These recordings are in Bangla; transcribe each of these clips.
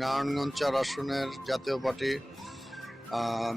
নারায়ণগঞ্জ চার আসনের জাতীয় পার্টি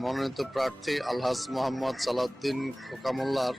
মনোনীত প্রার্থী আলহাজ মোহাম্মদ সালাউদ্দিন খোকামোল্লার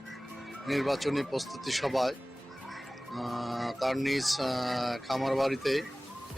নির্বাচনী প্রস্তুতি সভায় তার নিজ খামার বাড়িতে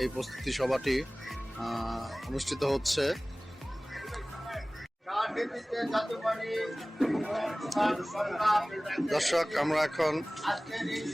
এই প্রস্তুতি সভাটি অনুষ্ঠিত হচ্ছে। দর্শক, আমরা এখন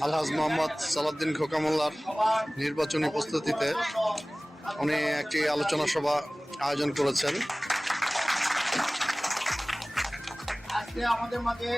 আলহাজ মোহাম্মদ সালাউদ্দিন খোকামোল্লার নির্বাচনী প্রস্তুতিতে উনি একটি আলোচনা সভা আয়োজন করেছেন। আজকে আমাদের মাঝে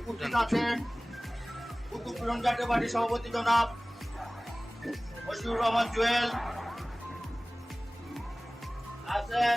উপস্থিত আছেন সভাপতি জনাব রহমান জুয়েল। আছেন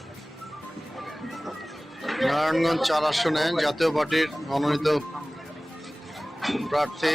নারায়ণগঞ্জ চার আসনে জাতীয় পার্টির মনোনীত প্রার্থী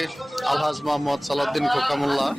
আলহাজ মোহাম্মদ সালাউদ্দিন খোকামুল্লাহ।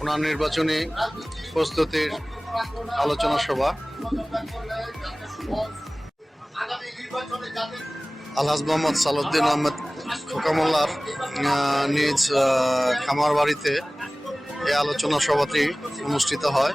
ওনার নির্বাচনী প্রস্তুতির আলোচনা সভা। আলহাজ মোহাম্মদ সালাউদ্দিন আহমেদ খোকামুল্লার নিজ খামার বাড়িতে এই আলোচনা সভাটি অনুষ্ঠিত হয়।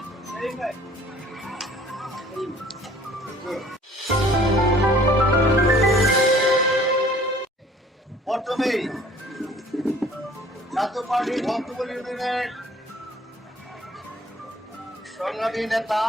প্রথমেই জাতীয় পার্টির ভক্তবল ইউনিয়নের সংগ্রামী নেতা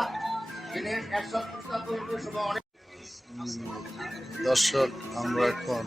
দর্শক, আমরা এখন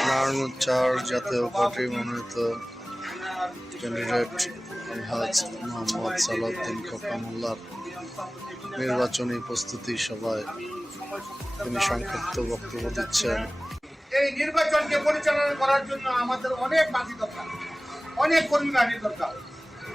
নারায়ণগঞ্জ চার জাতীয় পার্টি মনোনীত ক্যান্ডিডেট আলহাজ মোহাম্মদ সালাউদ্দিন খোকামুল্লার নির্বাচনী প্রস্তুতি সভায় তিনি সংক্ষিপ্ত বক্তব্য দিচ্ছেন। এই নির্বাচনকে পরিচালনা করার জন্য আমাদের অনেক বাকি দরকার, অনেক কর্মী বাহিনী দরকার।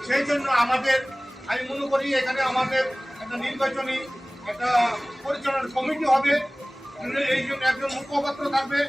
সেই জন্য আমাদের, আমি মনে করি এখানে আমাদের একটা নির্বাচনী একটা পরিচালনার কমিটি হবে। এই জন্য একজন মুখপাত্র থাকবে।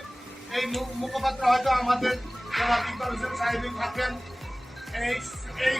এই মুখপাত্র হয়তো আমাদের হোসেন সাহেবই থাকবেন। এই এই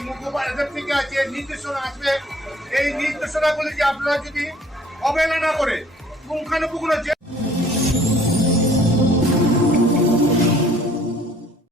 এদের থেকে আছে নির্দেশনা আসবে, এই নির্দেশনাগুলি যে আপনারা যদি অবহেলা না করে পুঙ্খানুপুঙ্খ